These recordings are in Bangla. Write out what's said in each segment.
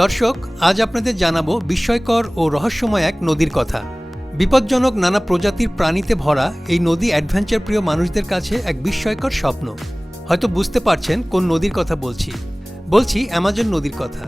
দর্শক, আজ আপনাদের জানাব বিস্ময়কর ও রহস্যময় এক নদীর কথা। বিপজ্জনক নানা প্রজাতির প্রাণীতে ভরা এই নদী অ্যাডভেঞ্চার প্রিয় মানুষদের কাছে এক বিস্ময়কর স্বপ্ন। হয়তো বুঝতে পারছেন কোন নদীর কথা বলছি। বলছি অ্যামাজন নদীর কথা।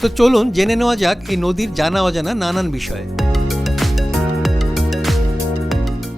তো চলুন জেনে নেওয়া যাক এই নদীর জানা অজানা নানান বিষয়।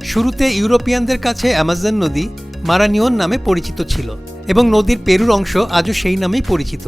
শুরুতে ইউরোপিয়ানদের কাছে অ্যামাজন নদী মারানিয়ন নামে পরিচিত ছিল এবং নদীর পেরুর অংশ আজও সেই নামেই পরিচিত।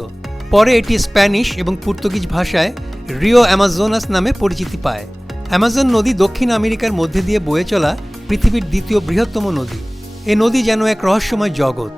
পরে এটি স্প্যানিশ এবং পর্তুগিজ ভাষায় রিও অ্যামাজোনাস নামে পরিচিতি পায়। অ্যামাজন নদী দক্ষিণ আমেরিকার মধ্যে দিয়ে বয়ে চলা পৃথিবীর দ্বিতীয় বৃহত্তম নদী। এ নদী যেন এক রহস্যময় জগৎ।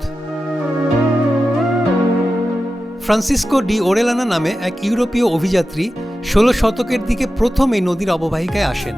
ফ্রান্সিসকো ডি ওরেলানা নামে এক ইউরোপীয় অভিযাত্রী ষোলো শতকের দিকে প্রথম এই নদীর অববাহিকায় আসেন।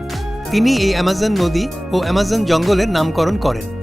তিনি এই অ্যামাজন নদী ও অ্যামাজন জঙ্গলের নামকরণ করেন।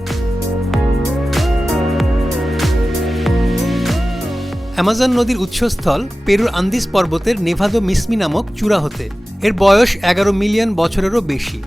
অ্যামাজন নদীর উৎসস্থল পেরুর আন্দিস পর্বতের নেভাদো মিসমি নামক চূড়া হতে। এর বয়স এগারো মিলিয়ন বছরেরও বেশি।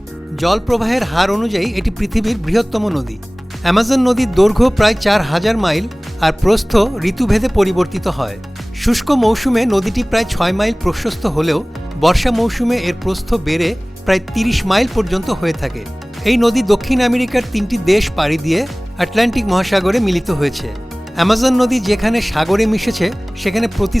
জল প্রবাহের হার অনুযায়ী এটি পৃথিবীর বৃহত্তম নদী। অ্যামাজন নদীর দৈর্ঘ্য প্রায় চার হাজার মাইল আর প্রস্থ ঋতুভেদে পরিবর্তিত হয়। শুষ্ক মৌসুমে নদীটি প্রায় ছয় মাইল প্রশস্ত হলেও বর্ষা মৌসুমে এর প্রস্থ বেড়ে প্রায় তিরিশ মাইল পর্যন্ত হয়ে থাকে। এই নদী দক্ষিণ আমেরিকার তিনটি দেশ পাড়ি দিয়ে আটলান্টিক মহাসাগরে মিলিত হয়েছে। অ্যামাজন নদী যেখানে সাগরে মিশেছে, সেখানে প্রতি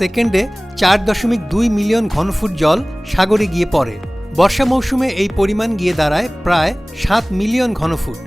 সেকেন্ডে চার দশমিক দুই মিলিয়ন ঘনফুট জল সাগরে গিয়ে পড়ে। বর্ষা মৌসুমে এই পরিমাণ গিয়ে দাঁড়ায় প্রায় সাত মিলিয়ন ঘনফুট।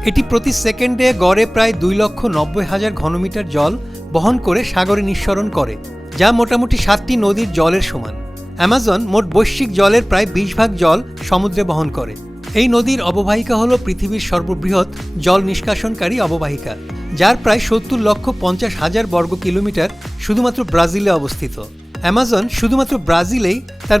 এটি প্রতি সেকেন্ডে গড়ে প্রায় দুই লক্ষ নব্বই হাজার ঘনমিটার জল বহন করে সাগরে নিঃসরণ করে, যা মোটামুটি সাতটি নদীর জলের সমান। অ্যামাজন মোট বৈশ্বিক জলের প্রায় বিশ ভাগ জল সমুদ্রে বহন করে। এই নদীর অববাহিকা হল পৃথিবীর সর্ববৃহৎ জল নিষ্কাশনকারী অববাহিকা, যার প্রায় সত্তর লক্ষ পঞ্চাশ হাজার বর্গ কিলোমিটার শুধুমাত্র ব্রাজিলে অবস্থিত। অ্যামাজন শুধুমাত্র ব্রাজিলেই তার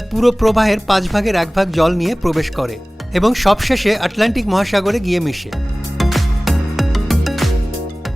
পুরো প্রবাহের পাঁচ ভাগের এক ভাগ জল নিয়ে প্রবেশ করে এবং সবশেষে আটলান্টিক মহাসাগরে গিয়ে মিশে।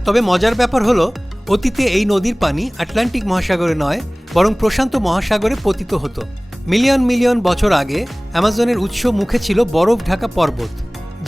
তবে মজার ব্যাপার হলো, অতীতে এই নদীর পানি আটলান্টিক মহাসাগরে নয়, বরং প্রশান্ত মহাসাগরে পতিত হতো। মিলিয়ন মিলিয়ন বছর আগে অ্যামাজনের উৎস মুখে ছিল বরফ ঢাকা পর্বত,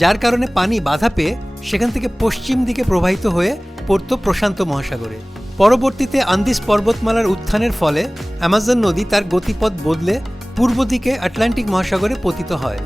যার কারণে পানি বাধা পেয়ে সেখান থেকে পশ্চিম দিকে প্রবাহিত হয়ে পড়ত প্রশান্ত মহাসাগরে। পরবর্তীতে আন্দিস পর্বতমালার উত্থানের ফলে অ্যামাজন নদী তার গতিপথ বদলে পূর্ব দিকে আটলান্টিক মহাসাগরে পতিত হয়।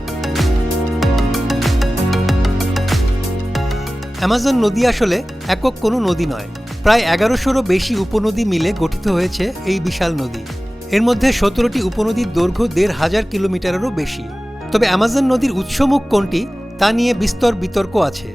অ্যামাজন নদী আসলে একক কোনো নদী নয়, প্রায় এগারোশোরও বেশি উপনদী মিলে গঠিত হয়েছে এই বিশাল নদী। এর মধ্যে সতেরোটি উপনদীর দৈর্ঘ্য দেড় হাজার কিলোমিটারেরও বেশি। তবে অ্যামাজন নদীর উৎসমুখ কোনটি, তা নিয়ে বিস্তর বিতর্ক আছে।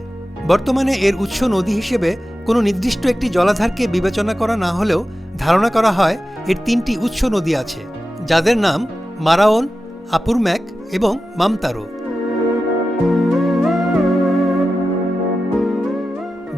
বর্তমানে এর উৎস নদী হিসেবে কোনো নির্দিষ্ট একটি জলাধারকে বিবেচনা করা না হলেও ধারণা করা হয় এর তিনটি উৎস নদী আছে, যাদের নাম মারাওন, আপুরম্যাক এবং মামতারো।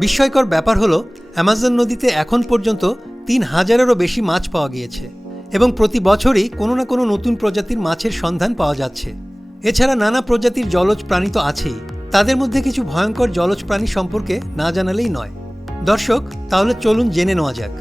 বিস্ময়কর ব্যাপার হলো, অ্যামাজন নদীতে এখন পর্যন্ত তিন হাজারেরও বেশি মাছ পাওয়া গিয়েছে। এবং প্রতি বছরই কোনো না কোনো নতুন প্রজাতির মাছের সন্ধান পাওয়া যাচ্ছে। এছাড়া নানা প্রজাতির জলজ প্রাণী তো আছেই। তাদের মধ্যে কিছু ভয়ঙ্কর জলজ প্রাণী সম্পর্কে না জানালেই নয়। দর্শক, তাহলে চলুন জেনে নেওয়া যাক।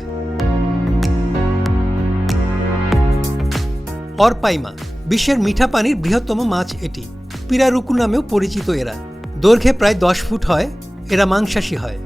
অরপাইমা, বিশ্বের মিঠা পানির বৃহত্তম মাছ এটি। পিরারুকু নামেও পরিচিত এরা। দৈর্ঘ্যে প্রায় দশ ফুট হয়, এরা মাংসাশী হয়।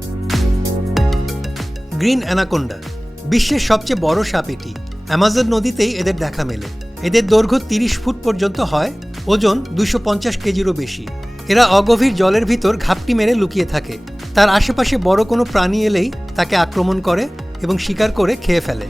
গ্রিন অ্যানাকোন্ডা, বিশ্বের সবচেয়ে বড় সাপ এটি। অ্যামাজন নদীতেই এদের দেখা মেলে। এদের দৈর্ঘ্য তিরিশ ফুট পর্যন্ত হয়, ওজন দুশো পঞ্চাশ কেজিরও বেশি। এরা অগভীর জলের ভিতর ঘাপটি মেরে লুকিয়ে থাকে। তার আশেপাশে বড় কোনো প্রাণী এলেই তাকে আক্রমণ করে এবং শিকার করে খেয়ে ফেলে।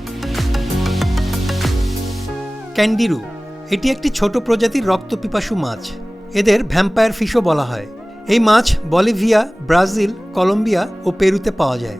ক্যান্ডিরু, এটি একটি ছোট প্রজাতির রক্তপিপাসু মাছ। এদের ভ্যাম্পায়ার ফিশও বলা হয়। এই মাছ বলিভিয়া, ব্রাজিল, কলম্বিয়া ও পেরুতে পাওয়া যায়।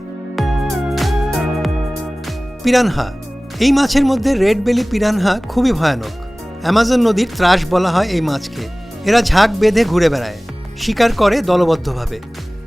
পিরানহা এই মাছের মধ্যে রেড বেলি পিরানহা খুবই ভয়ানক। অ্যামাজন নদীর ত্রাস বলা হয় এই মাছকে। এরা ঝাঁক বেঁধে ঘুরে বেড়ায়, শিকার করে দলবদ্ধভাবে।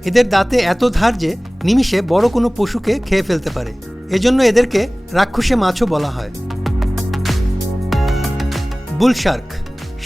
এদের দাঁতে এত ধার যে নিমিষে বড় কোনো পশুকে খেয়ে ফেলতে পারে। এজন্য এদেরকে রাক্ষসে মাছও বলা হয়। বুলশার্ক।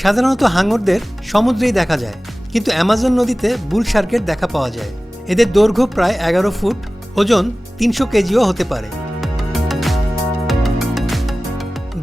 সাধারণত হাঙরদের সমুদ্রেই দেখা যায়, কিন্তু অ্যামাজন নদীতে বুলশার্কের দেখা পাওয়া যায়। এদের দৈর্ঘ্য প্রায় এগারো ফুট, ওজন তিনশো কেজিও হতে পারে।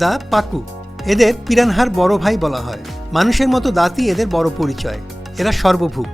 দা পাকু। এদের পিরানহার বড় ভাই বলা হয়। মানুষের মতো দাঁতই এদের বড় পরিচয়। এরা সর্বভুক।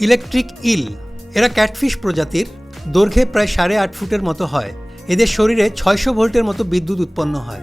ইলেকট্রিক ইল। এরা ক্যাটফিশ প্রজাতির। দৈর্ঘ্যে প্রায় সাড়ে আট ফুটের মতো হয়। এদের শরীরে ছয়শো ভোল্টের মতো বিদ্যুৎ উৎপন্ন হয়।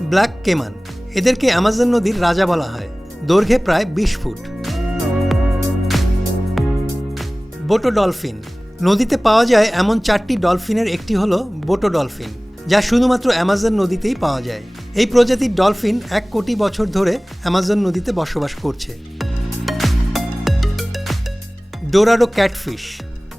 Black caiman. এদেরকে অ্যামাজন নদীর রাজা বলা হয়। দৈর্ঘ্যে প্রায় বিশ ফুট। বোটো ডলফিন। নদীতে পাওয়া যায় এমন চারটি ডলফিনের একটি হলো বোটো ডলফিন, যা শুধুমাত্র অ্যামাজন নদীতেই পাওয়া যায়। এই প্রজাতির ডলফিন এক কোটি বছর ধরে অ্যামাজন নদীতে বসবাস করছে। ডোরারো ক্যাটফিশ,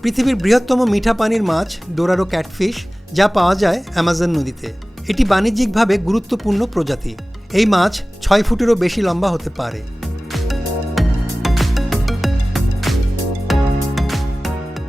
পৃথিবীর বৃহত্তম মিঠা পানির মাছ ডোরারো ক্যাটফিশ, যা পাওয়া যায় অ্যামাজন নদীতে। এটি বাণিজ্যিকভাবে গুরুত্বপূর্ণ প্রজাতি। এই মাছ ছয় ফুটেরও বেশি লম্বা হতে পারে।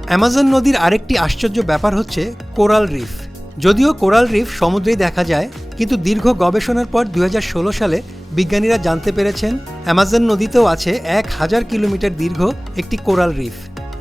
অ্যামাজন নদীর আরেকটি আশ্চর্য ব্যাপার হচ্ছে কোরাল রিফ। যদিও কোরাল রিফ সমুদ্রেই দেখা যায়, কিন্তু দীর্ঘ গবেষণার পর দু হাজার ষোলো সালে বিজ্ঞানীরা জানতে পেরেছেন অ্যামাজন নদীতেও আছে এক হাজার কিলোমিটার দীর্ঘ একটি কোরাল রিফ।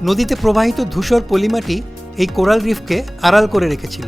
নদীতে প্রবাহিত ধূসর পলিমাটি এই কোরাল রিফকে আড়াল করে রেখেছিল।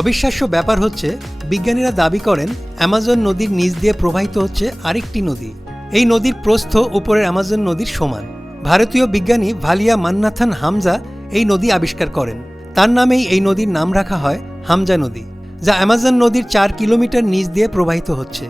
অবিশ্বাস্য ব্যাপার হচ্ছে, বিজ্ঞানীরা দাবি করেন, অ্যামাজন নদীর নিচ দিয়ে প্রবাহিত হচ্ছে আরেকটি নদী। এই নদীর প্রস্থ উপরের অ্যামাজন নদীর সমান। ভারতীয় বিজ্ঞানী ভালিয়া মান্নাথান হামজা এই নদী আবিষ্কার করেন। তার নামেই এই নদীর নাম রাখা হয় হামজা নদী, যা অ্যামাজন নদীর চার কিলোমিটার নিচ দিয়ে প্রবাহিত হচ্ছে।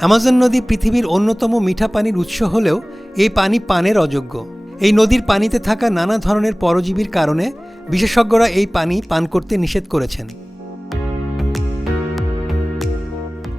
অ্যামাজন নদী পৃথিবীর অন্যতম মিঠা পানির উৎস হলেও এই পানি পানের অযোগ্য। এই নদীর পানিতে থাকা নানা ধরনের পরজীবীর কারণে বিশেষজ্ঞরা এই পানি পান করতে নিষেধ করেছেন।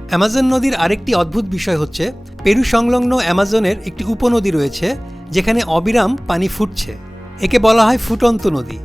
অ্যামাজন নদীর আরেকটি অদ্ভুত বিষয় হচ্ছে, পেরু সংলগ্ন অ্যামাজনের একটি উপনদী রয়েছে, যেখানে অবিরাম পানি ফুটছে। একে বলা হয় ফুটন্ত নদী।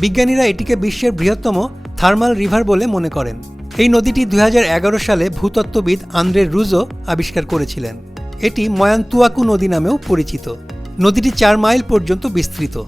বিজ্ঞানীরা এটিকে বিশ্বের বৃহত্তম থার্মাল রিভার বলে মনে করেন। এই নদীটি দুই হাজার এগারো সালে ভূতত্ত্ববিদ আন্দ্রে রুজো আবিষ্কার করেছিলেন। এটি ময়ান্তুয়াকু নদী নামেও পরিচিত। নদীটি চার মাইল পর্যন্ত বিস্তৃত।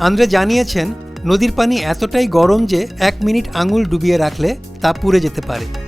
আন্দ্রে জানিয়েছেন, নদীর পানি এতটাই গরম যে এক মিনিট আঙুল ডুবিয়ে রাখলে তা পুড়ে যেতে পারে।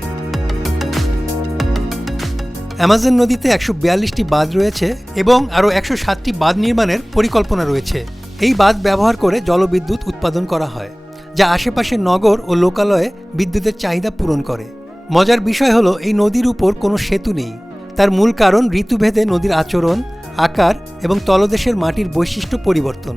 অ্যামাজন নদীতে একশো বিয়াল্লিশটি বাঁধ রয়েছে এবং আরও একশো সাতটি বাঁধ নির্মাণের পরিকল্পনা রয়েছে। এই বাঁধ ব্যবহার করে জলবিদ্যুৎ উৎপাদন করা হয়, যা আশেপাশের নগর ও লোকালয়ে বিদ্যুতের চাহিদা পূরণ করে। মজার বিষয় হলো, এই নদীর উপর কোনো সেতু নেই। তার মূল কারণ ঋতুভেদে নদীর আচরণ, আকার এবং তলদেশের মাটির বৈশিষ্ট্য পরিবর্তন।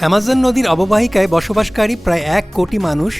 অ্যামাজন নদীর অববাহিকায় বসবাসকারী প্রায় এক কোটি মানুষ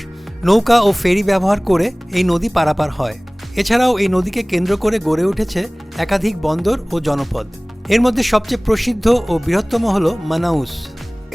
নৌকা ও ফেরি ব্যবহার করে এই নদী পারাপার হয়। এছাড়াও এই নদীকে কেন্দ্র করে গড়ে উঠেছে একাধিক বন্দর ও জনপদ। এর মধ্যে সবচেয়ে প্রসিদ্ধ ও বৃহত্তম হল মানাউস।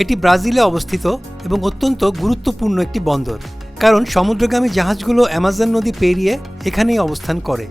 এটি ব্রাজিলে অবস্থিত এবং অত্যন্ত গুরুত্বপূর্ণ একটি বন্দর, কারণ সমুদ্রগামী জাহাজগুলো অ্যামাজন নদী পেরিয়ে এখানেই অবস্থান করে।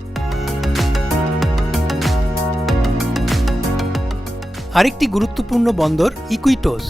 আরেকটি গুরুত্বপূর্ণ বন্দর ইকুইটোস।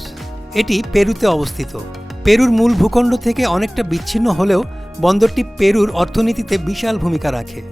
এটি পেরুতে অবস্থিত। পেরুর মূল ভূখণ্ড থেকে অনেকটা বিচ্ছিন্ন হলেও বন্দরটি পেরুর অর্থনীতিতে বিশাল ভূমিকা রাখে।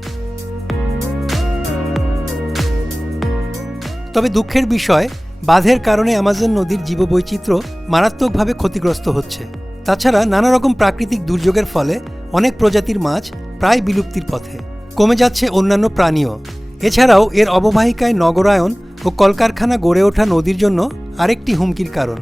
তবে দুঃখের বিষয়, বাঁধের কারণে অ্যামাজন নদীর জীববৈচিত্র্য মারাত্মকভাবে ক্ষতিগ্রস্ত হচ্ছে। তাছাড়া নানা রকম প্রাকৃতিক দুর্যোগের ফলে অনেক প্রজাতির মাছ প্রায় বিলুপ্তির পথে। কমে যাচ্ছে অন্যান্য প্রাণীও। এছাড়াও এর অববাহিকায় নগরায়ন ও কলকারখানা গড়ে ওঠা নদীর জন্য আরেকটি হুমকির কারণ।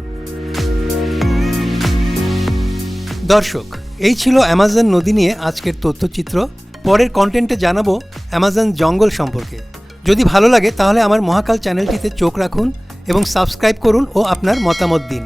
দর্শক, এই ছিল অ্যামাজন নদী নিয়ে আজকের তথ্যচিত্র। পরের কন্টেন্টে জানাব অ্যামাজন জঙ্গল সম্পর্কে। যদি ভালো লাগে তাহলে আমার মহাকাল চ্যানেলটিতে চোখ রাখুন এবং সাবস্ক্রাইব করুন ও আপনার মতামত দিন।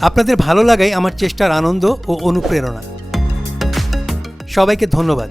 আপনাদের ভালো লাগাই আমার চেষ্টার আনন্দ ও অনুপ্রেরণা। সবাইকে ধন্যবাদ।